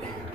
There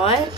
What?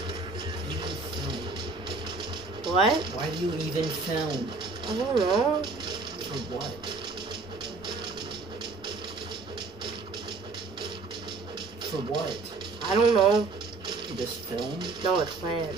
You even film. What? Why do you even film? I don't know. For what? For what? I don't know. This film? No, a clan.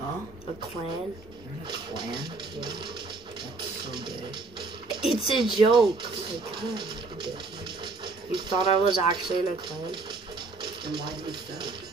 Huh? A clan? You're in a clan? Yeah. That's so gay. It's a joke. Oh. You thought I was actually in a clan? Then why do you film?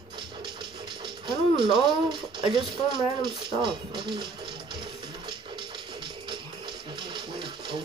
I don't know. I just film random stuff. I don't know. Of?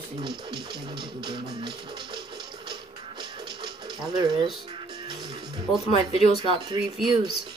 Yeah, there is. Both my videos got three views.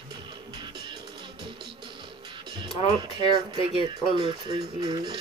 I don't care if they get only three views.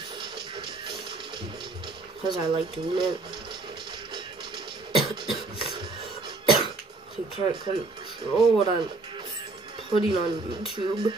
Because I like doing it. you can't control what I'm putting on YouTube.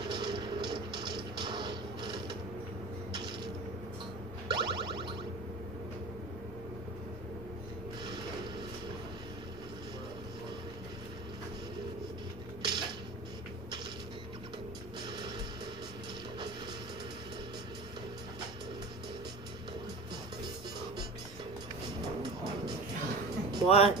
What?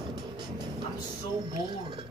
I'm so bored.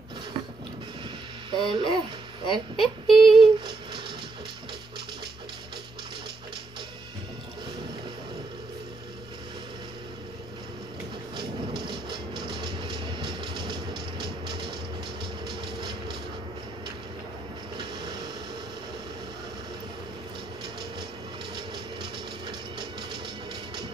Eh, eh, eh,